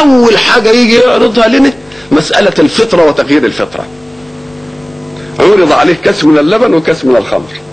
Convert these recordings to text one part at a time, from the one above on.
أول حاجة يجي يعرضها لنا مسألة الفطرة وتغيير الفطرة. عرض عليه كاس من اللبن وكاس من الخمر.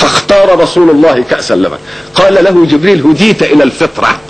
فاختار رسول الله كاس اللبن قال له جبريل هديت إلى الفطرة.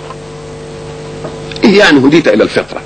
إيه يعني هديت إلى الفطرة؟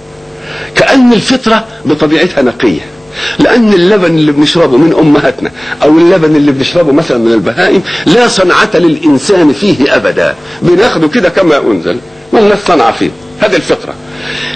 كأن الفطرة بطبيعتها نقية. لأن اللبن اللي بنشربه من أمهاتنا أو اللبن اللي بنشربه مثلا من البهائم لا صنعة للإنسان فيه ابدا. بناخده كده كما أنزل ما صنعه فيه. هذه الفطرة.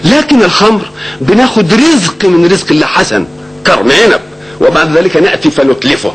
لكن الخمر بناخد رزق من رزق الله حسن كرم عنب. وبعد ذلك نأتي فنتلفه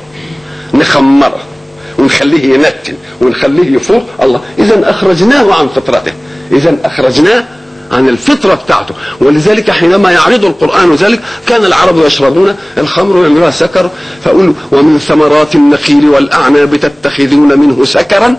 نخمره. ونخليه ينتن ونخليه يفوق. الله اذا أخرجناه عن فطرته. اذا أخرجناه عن الفطرة بتاعته. ولذلك حينما يعرض القرآن ذلك كان العرب يشربون الخمر ويعملوها سكر فأقول ومن ثمرات النخيل والأعناب تتخذون منه سكرا؟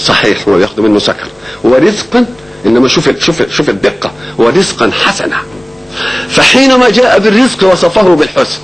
صحيح هو يأخذ منه سكر. ورزقا إنما شوف شوف شوف الدقة. ورزقا حسنا. فحينما جاء بالرزق وصفه بالحسن.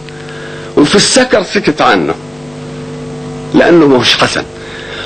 وفي السكر سكت عنه. لأنه مش حسن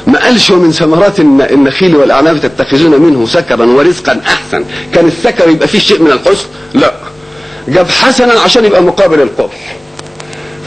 ما قالش ومن ثمرات النخيل والأعناب تتخذون منه سكرا ورزقا أحسن. كان السكر يبقى فيه شيء من الحسن؟ لا. جاب حسنا عشان يبقى مقابل القبح.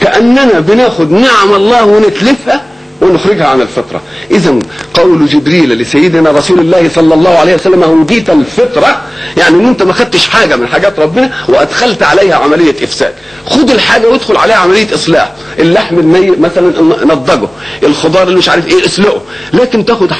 كأننا بناخد نعم الله ونتلفها ونخرجها عن الفطرة. إذا قول جبريل لسيدنا رسول الله صلى الله عليه وسلم هديت الفطرة؟ يعني إن أنت ما خدتش حاجة من حاجات ربنا وأدخلت عليها عملية إفساد. خد الحاجة وادخل عليها عملية إصلاح. اللحم الني مثلا نضجه. الخضار اللي مش عارف إيه اسلقه. لكن تاخد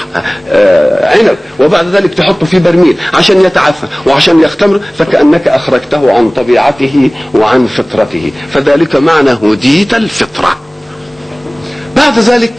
عنب وبعد ذلك تحطه في برميل عشان يتعفى وعشان يختمر فكأنك أخرجته عن طبيعته وعن فطرته. فذلك معنى هديت الفطرة. بعد ذلك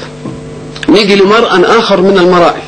نيجي لمرأة آخر من المرائي.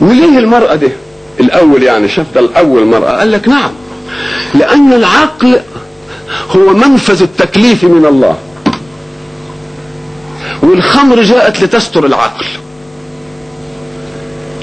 وليه المرأة دي؟ الأول يعني شاف ده الأول مرأة؟ قال لك نعم. لأن العقل هو منفذ التكليف من الله. والخمر جاءت لتستر العقل.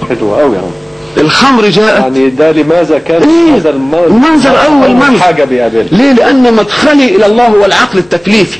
حلو قوي يا رب. الخمر جاءت. يعني ده لماذا كان إيه؟ هذا المنظر أول منظر. حاجة بيقابلها ليه؟ لأن مدخلي إلى الله هو العقل التكليفي.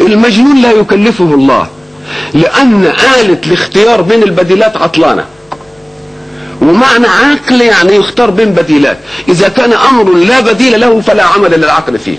المجنون لا يكلفه الله. لأن آلة الاختيار بين البديلات عطلانة. ومعنى عقل يعني يختار بين بديلات. إذا كان أمر لا بديل له فلا عمل للعقل فيه.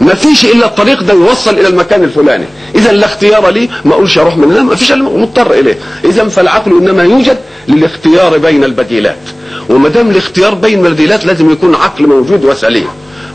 ما فيش إلا الطريق ده يوصل إلى المكان الفلاني. اذا لا اختيار لي ما أقولش أروح من هنا ما فيش إلا مضطر إليه. اذا فالعقل إنما يوجد للاختيار بين البديلات. وما دام الاختيار بين البديلات لازم يكون عقل موجود وسليم.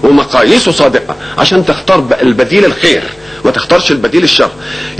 ومقاييسه صادقة عشان تختار البديل الخير ما تختارش البديل الشر.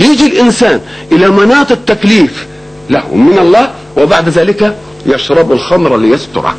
يجي الإنسان إلى مناط التكليف له من الله وبعد ذلك يشرب الخمر ليستره.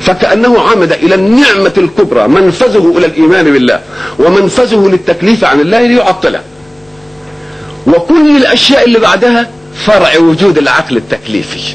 فكأنه عمد إلى النعمة الكبرى منفذه إلى الإيمان بالله ومنفذه للتكليف عن الله ليعطله. وكل الأشياء اللي بعدها فرع وجود العقل التكليفي.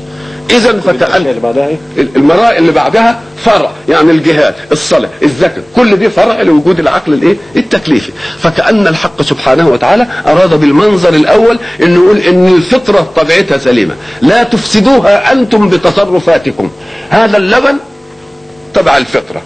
إذا فكأن إيه؟ المرائي اللي بعدها فرع يعني الجهاد الصلاة الزكاة كل دي فرع لوجود العقل الايه؟ التكليفي. فكأن الحق سبحانه وتعالى أراد بالمنظر الأول أنه يقول أن الفطرة طبيعتها سليمة. لا تفسدوها أنتم بتصرفاتكم. هذا اللبن تبع الفطرة.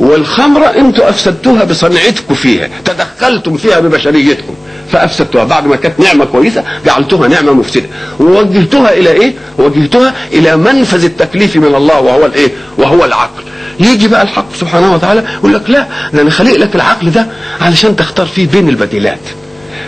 والخمرة أنتوا أفسدتوها بصنعتكم فيها تدخلتم فيها ببشريتكم. فافسدتوها بعد ما كانت نعمة كويسة جعلتوها نعمة مفسدة. ووجهتوها إلى إيه؟ وجهتوها إلى منفذ التكليف من الله وهو الإيه؟ وهو العقل. يجي بقى الحق سبحانه وتعالى يقول لك لا ده أنا خلق لك العقل ده علشان تختار فيه بين البديلات.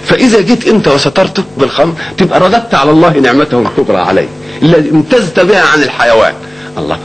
فإذا جيت أنت وسترته بالخمر تبقى رددت على الله نعمته الكبرى عليه الذي امتزت بها عن الحيوان. الله.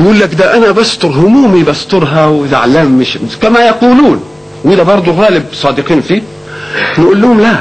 يقول لك ده أنا بستر همومي بسترها وزعلان مش كما يقولون. وده برضه غالب صادقين فيه. نقول لهم لا.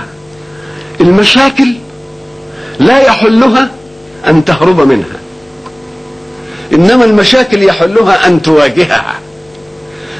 المشاكل لا يحلها أن تهرب منها. إنما المشاكل يحلها أن تواجهها.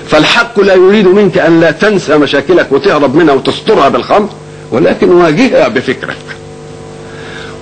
فالحق لا يريد منك أن لا تنسى مشاكلك وتهرب منها وتسترها بالخمر ولكن واجهها بفكرك.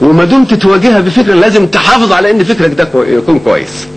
وما دمت تواجهها بفكرك لازم تحافظ على إن فكرك ده يكون كويس.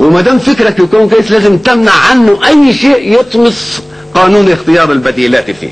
وما دام فكرك يكون كويس لازم تمنع عنه أي شيء يطمس قانون اختيار البديلات فيه.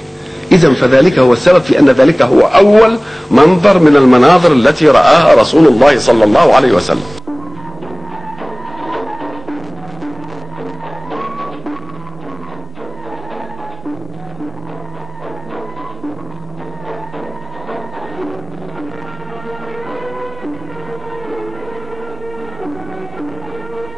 إذا فذلك هو السبب في أن ذلك هو أول منظر من المناظر التي رآها رسول الله صلى الله عليه وسلم.